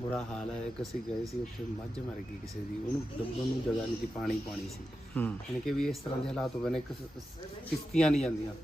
ਬੁਰਾ ਹਾਲ ਹੈ ਇੱਕ ਅਸੀਂ ਗਏ ਸੀ ਉੱਥੇ ਮੱਝ ਮਰ ਗਈ ਕਿਸੇ ਦੀ ਉਹਨੂੰ ਦੱਬਣ ਨੂੰ ਜਗ੍ਹਾ ਨਹੀਂ ਸੀ ਪਾਣੀ ਪਾਣੀ ਸੀ। ਯਾਨੀ ਕਿ ਵੀ ਇਸ ਤਰ੍ਹਾਂ ਦੇ ਹਾਲਾਤ ਹੋ ਗਏ ਨੇ ਇੱਕ ਸ- ਕਿਸ਼ਤੀਆਂ ਨਹੀਂ ਜਾਂਦੀਆਂ।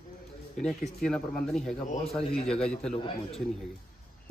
ਜਿਹੜੀਆਂ ਕਿਸ਼ਤੀਆਂ ਦਾ ਪ੍ਰਬੰਧ ਨਹੀਂ ਹੈਗਾ ਬਹੁਤ ਸਾਰੀ ਹੀ ਜਗ੍ਹਾ ਜਿੱਥੇ ਲੋਕ ਪਹੁੰਚੇ ਨਹੀਂ ਹੈਗੇ।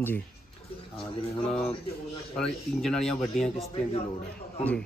ਜੀ। ਹਾਂ ਜਿਵੇਂ ਹੁਣ ਪਰ ਇੰਜਣ ਵਾਲੀਆਂ ਵੱਡੀਆਂ ਕਿਸ਼ਤੀਆਂ ਦੀ ਲੋੜ ਹੈ। ਹੁਣ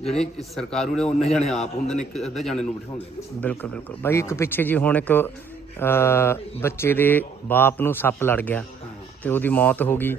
ਜਿਹੜੇ ਸਰਕਾਰੂ ਨੇ ਉਹਨੇ ਜਾਣੇ ਆਪ ਹੁੰਦੇ ਨੇ ਇੱਕ ਅੱਧੇ ਜਾਣੇ ਨੂੰ ਬਿਠਾਉਂਦੇ ਨੇ। ਬਿਲਕੁਲ ਬਿਲਕੁਲ। ਬਾਈ ਇੱਕ ਪਿੱਛੇ ਜੀ ਹੁਣ ਇੱਕ ਅ, ਬੱਚੇ ਦੇ ਬਾਪ ਨੂੰ ਸੱਪ ਲੜ ਗਿਆ ਹਾਂ। ਤੇ ਉਹਦੀ ਮੌਤ ਹੋ ਗਈ।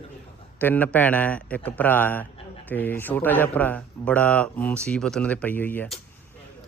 ਤਿੰਨ ਭੈਣਾਂ ਹੈ, ਇੱਕ ਭਰਾ ਹੈ ਤੇ ਛੋਟਾ ਜਿਹਾ ਭਰਾ ਹੈ। ਬੜਾ ਮੁਸੀਬਤ ਉਹਨਾਂ ਦੇ ਪਈ ਹੋਈ ਹੈ।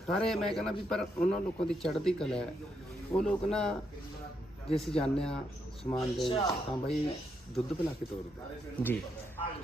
ਸਾਰੇ ਮੈਂ ਕਹਿੰਦਾ ਵੀ ਪਰ ਉਹਨਾਂ ਲੋਕਾਂ ਦੀ ਚੜ੍ਹਦੀ ਕਲਾ ਹੈ। ਉਹ ਲੋਕ ਨਾ ਜੇ ਅਸੀਂ ਜਾਂਦੇ ਆ ਸਮਾਨ ਦੇ ਤਾਂ ਬਈ ਦੁੱਧ ਪਿਲਾ ਕੇ ਤੋਰਦੇ ਜੀ।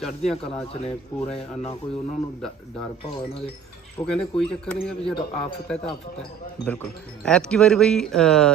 ਚੜ੍ਹਦੀਆਂ ਕਲਾ ਚ ਨੇ ਪੂਰੇ ਨਾ ਕੋਈ ਉਹਨਾਂ ਨੂੰ ਡ- ਡਰ ਭਾਵ ਉਹਨਾਂ ਦੇ। ਉਹ ਕਹਿੰਦੇ ਕੋਈ ਚੱਕਰ ਨਹੀਂ ਹੈ ਵੀ ਜਦੋਂ ਆਫਤ ਹੈ ਤਾਂ ਆਫਤ ਹੈ। ਬਿਲਕੁਲ। ਐਤਕੀ ਵਾਰੀ ਬਈ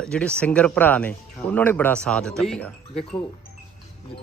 ਜਿਹੜੇ ਸਿੰਗਰ ਭਰਾ ਨੇ ਉਹਨਾਂ ਨੇ ਬੜਾ ਸਾਥ ਦਿੱਤਾ ਵੀ ਦੇਖੋ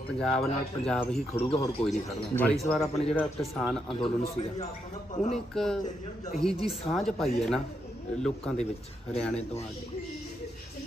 ਪੰਜਾਬ ਨਾਲ ਪੰਜਾਬ ਹੀ ਖੜੂਗਾ ਹੋਰ ਕੋਈ ਨਹੀਂ ਖੜਨਾ। ਪਰ ਇਸ ਵਾਰ ਆਪਣੇ ਜਿਹੜਾ ਕਿਸਾਨ ਅੰਦੋਲਨ ਸੀਗਾ ਉਹਨੇ ਇੱਕ ਇਹੀ ਜੀ ਸਾਂਝ ਪਾਈ ਹੈ ਨਾ ਲੋਕਾਂ ਦੇ ਵਿੱਚ ਹਰਿਆਣੇ ਤੋਂ ਆ ਗਏ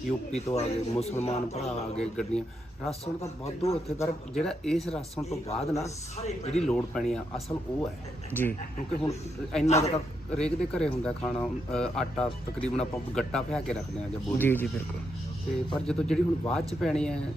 ਯੂਪੀ ਤੋਂ ਆ ਗਏ ਮੁਸਲਮਾਨ ਭਰਾ ਆ ਗਏ ਗੱਡੀਆਂ। ਰਾਸ਼ਨ ਤਾਂ ਵਾਧੂ ਇੱਥੇ ਪਰ ਜਿਹੜਾ ਇਸ ਰਾਸ਼ਨ ਤੋਂ ਬਾਅਦ ਨਾ ਜਿਹੜੀ ਲੋੜ ਪੈਣੀ ਆ ਅਸਲ ਉਹ ਹੈ। ਜੀ। ਕਿਉਂਕਿ ਹੁਣ ਇੰਨਾ ਕੁ ਤਾਂ ਰੇਕ ਦੇ ਘਰੇ ਹੁੰਦਾ ਖਾਣਾ ਆਟਾ ਤਕਰੀਬਨ ਆਪਾਂ ਗੱਟਾ ਪਿਆ ਕੇ ਰੱਖਦੇ ਆ ਜਾਂ ਬੋਰੀ ਜੀ ਜੀ ਬਿਲਕੁਲ। ਤੇ ਪਰ ਜਦੋਂ ਜਿਹੜੀ ਹੁਣ ਬਾਅਦ ਚ ਪੈਣੀ ਹੈ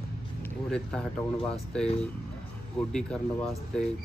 ਉਹ ਰੇਤਾ ਹਟਾਉਣ ਵਾਸਤੇ, ਗੋਡੀ ਕਰਨ ਵਾਸਤੇ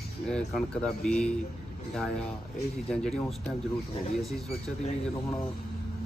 ਕਣਕ ਦਾ ਬੀ ਡਾਇਆ, ਇਹ ਚੀਜ਼ਾਂ ਜਿਹੜੀਆਂ ਉਸ ਟਾਈਮ ਜ਼ਰੂਰਤ ਹੋ ਗਈ। ਅਸੀਂ ਸੋਚਿਆ ਸੀ ਵੀ ਜਦੋਂ ਹੁਣ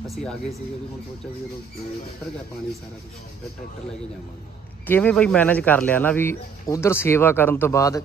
ਅਸੀਂ ਆ ਗਏ ਸੀਗੇ ਵੀ ਹੁਣ ਸੋਚਿਆ ਵੀ ਜਦੋਂ, ਅਹ ਉੱਤਰ ਗਿਆ ਪਾਣੀ ਸਾਰਾ ਕੁਝ ਫਿਰ ਟਰੈਕਟਰ ਲੈ ਕੇ ਜਾਵਾਂਗੇ। ਕਿਵੇਂ ਬਈ ਮੈਨੇਜ ਕਰ ਲਿਆ ਨਾ ਵੀ ਉਧਰ ਸੇਵਾ ਕਰਨ ਤੋਂ ਬਾਅਦ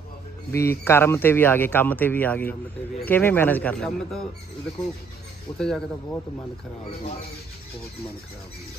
ਵੀ ਕਰਮ ਤੇ ਵੀ ਆ ਗਏ ਕੰਮ ਤੇ ਵੀ ਆ ਗਏ। ਕੰਮ ਤੇ ਵੀ ਕਿਵੇਂ ਮੈਨੇਜ ਕਰ ਲਿਆ ਕੰਮ ਤਾਂ ਦੇਖੋ ਉੱਥੇ ਜਾ ਕੇ ਤਾਂ ਬਹੁਤ ਮਨ ਖਰਾਬ ਹੁੰਦਾ ਬਹੁਤ ਮਨ ਖਰਾਬ ਹੁੰਦਾ।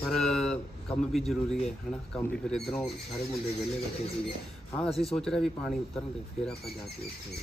ਪਰ ਕੰਮ ਵੀ ਜ਼ਰੂਰੀ ਹੈ ਹਨਾ? ਕੰਮ ਵੀ ਫਿਰ ਇਧਰੋਂ ਸਾਰੇ ਮੁੰਡੇ ਵਿਹਲੇ ਬੈਠੇ ਸੀਗੇ। ਹਾਂ ਅਸੀਂ ਸੋਚ ਰਹੇ ਵੀ ਪਾਣੀ ਉਤਰਨ ਦੇ ਫਿਰ ਆਪਾਂ ਜਾ ਕੇ ਉੱਥੇ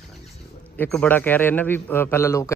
ਕਰਾਂਗੇ ਸੇਵਾ ਇੱਕ ਬੜਾ ਕਹਿ ਰਹੇ ਨੇ ਵੀ ਅ, ਪਹਿਲਾਂ ਲੋਕ